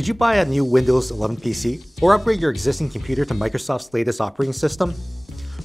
Did you buy a new Windows 11 PC or upgrade your existing computer to Microsoft's latest operating system?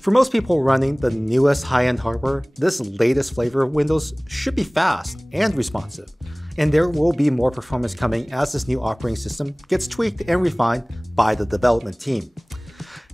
For most people running the newest high-end hardware, this latest flavor of Windows should be fast and responsive, and there will be more performance coming as this new operating system gets tweaked and refined by the development team.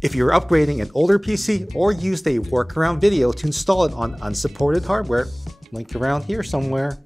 If you're upgrading an older PC or used a workaround video to install it on unsupported hardware, linked around here somewhere,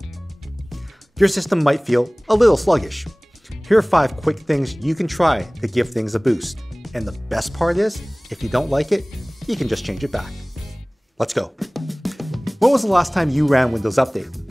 your system might feel a little sluggish. Here are 5 quick things you can try to give things a boost. And the best part is, if you don't like it, you can just change it back. Let's go. When was the last time you ran Windows Update?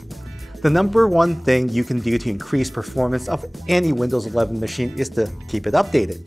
The number one thing you can do to increase performance of any Windows 11 machine is to keep it updated.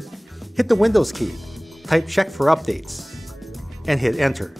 Hit the Windows key, type check for updates, and hit enter.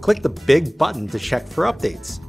Click the big button to check for updates.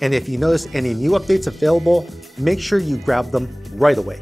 And if you notice any new updates available, make sure you grab them right away.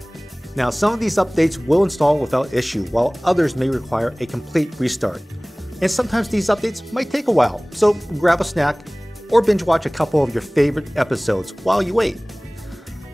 Now, some of these updates will install without issue, while others may require a complete restart. And sometimes these updates might take a while, so grab a snack or binge watch a couple of your favorite episodes while you wait.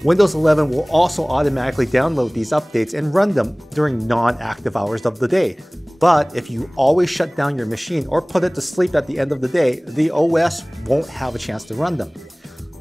Windows 11 will also automatically download these updates and run them during non-active hours of the day. But if you always shut down your machine or put it to sleep at the end of the day, the OS won't have a chance to run them.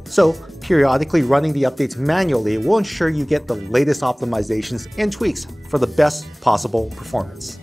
So periodically running the updates manually will ensure you get the latest optimizations and tweaks for the best possible performance.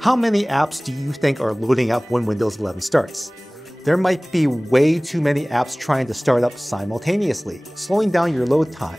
How many apps do you think are loading up when Windows 11 starts? There might be way too many apps trying to start up simultaneously, slowing down your load time.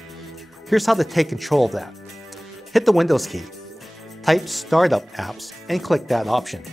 Here's how to take control of that. Hit the Windows key, type Startup Apps, and click that option.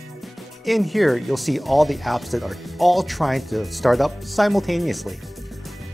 In here, you'll see all the apps that are all trying to start up simultaneously.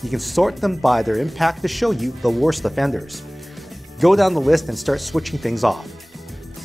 You can sort them by their impact to show you the worst offenders. Go down the list and start switching things off.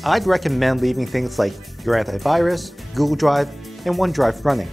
I'd recommend leaving things like your antivirus, Google Drive, and OneDrive running.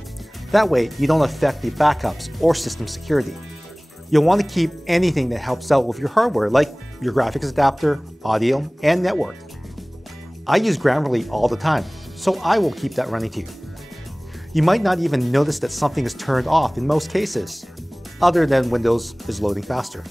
That way, you don't affect the backups or system security. You'll want to keep anything that helps out with your hardware, like your graphics adapter, audio, and network. I use Grammarly all the time, so I will keep that running too. You might not even notice that something is turned off in most cases other than Windows is loading faster.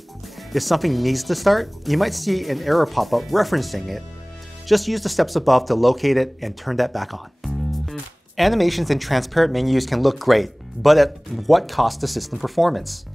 If something needs to start, you might see an error pop up referencing it. Just use the steps above to locate it and turn that back on. Animations and transparent menus can look great, but at what cost to system performance?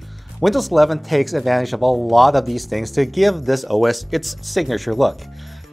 Windows 11 takes advantage of a lot of these things to give this OS its signature look.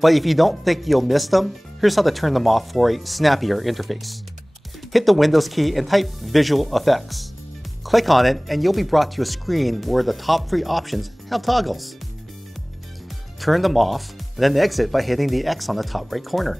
But if you don't think you'll miss them, here's how to turn them off for a snappier interface. Hit the Windows key and type Visual Effects. Click on it and you'll be brought to a screen where the top three options have toggles. Turn them off, then exit by hitting the X on the top right corner.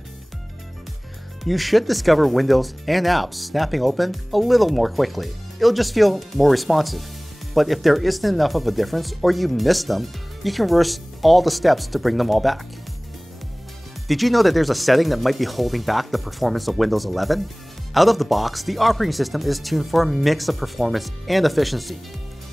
You should discover windows and apps snapping open a little more quickly. It'll just feel more responsive. But if there isn't enough of a difference or you miss them, you can reverse all the steps to bring them all back. Did you know that there's a setting that might be holding back the performance of Windows 11? Out of the box, the operating system is tuned for a mix of performance and efficiency.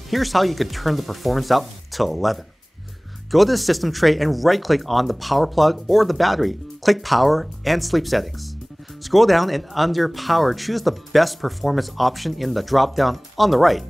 Here's how you can turn the performance up to 11. Go to the system tray and right click on the power plug or the battery. Click power and sleep settings. Scroll down and under power, choose the best performance option in the drop down on the right.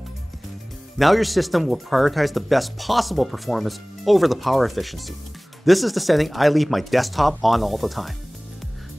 Now your system will prioritize the best possible performance over the power efficiency. This is the setting I leave my desktop on all the time.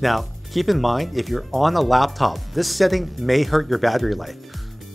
Now, Keep in mind, if you're on a laptop, this setting may hurt your battery life.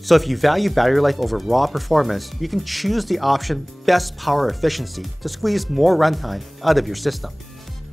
So if you value battery life over raw performance, you can choose the option Best Power Efficiency to squeeze more runtime out of your system.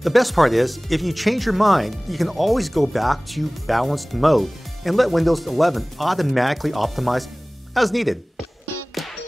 The best part is, if you change your mind, you can always go back to balanced mode and let Windows 11 automatically optimize as needed.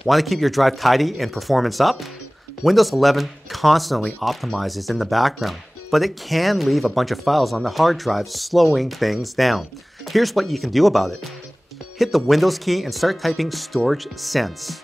Want to keep your drive tidy and performance up? Windows 11 constantly optimizes in the background but it can leave a bunch of files on the hard drive slowing things down. Here's what you can do about it. Hit the Windows key and start typing Storage Sense.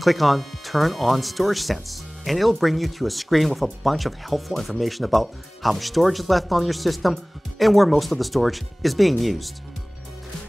Click on Turn on Storage Sense and it'll bring you to a screen with a bunch of helpful information about how much storage is left on your system and where most of the storage is being used.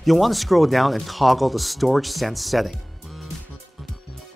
You'll want to scroll down and toggle the Storage Sense setting.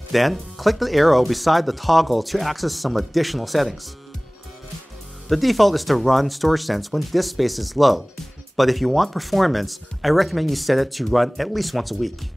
Then, click the arrow beside the toggle to access some additional settings. The default is to run Storage Sense when disk space is low, but if you want performance, I recommend you set it to run at least once a week.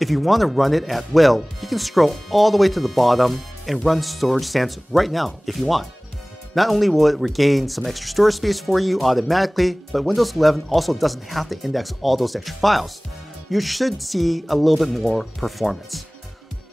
If you want to run it at will, you can scroll all the way to the bottom and run Storage Sense right now if you want. Not only will it regain some extra storage space for you automatically, but Windows 11 also doesn't have to index all those extra files. You should see a little bit more performance.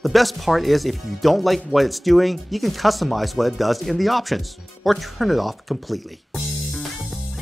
The best part is if you don't like what it's doing, you can customize what it does in the options, or turn it off completely.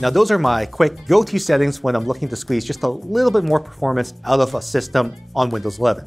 Now those are my quick go-to settings when I'm looking to squeeze just a little bit more performance out of a system on Windows 11.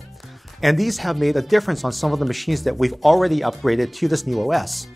And these have made a difference on some of the machines that we've already upgraded to this new OS.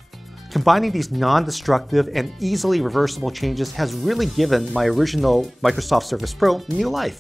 Combining these non-destructive and easily reversible changes has really given my original Microsoft Surface Pro new life.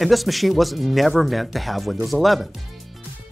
And this machine was never meant to have Windows 11.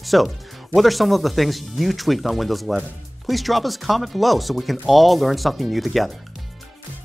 So, what are some of the things you tweaked on Windows 11? Please drop us a comment below so we can all learn something new together.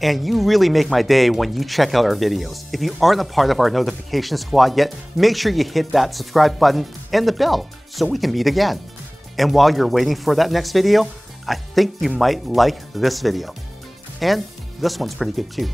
And you really make my day when you check out our videos. If you aren't a part of our notification squad yet, make sure you hit that subscribe button and the bell so we can meet again. And while you're waiting for that next video, I think you might like this video. And this one's pretty good too.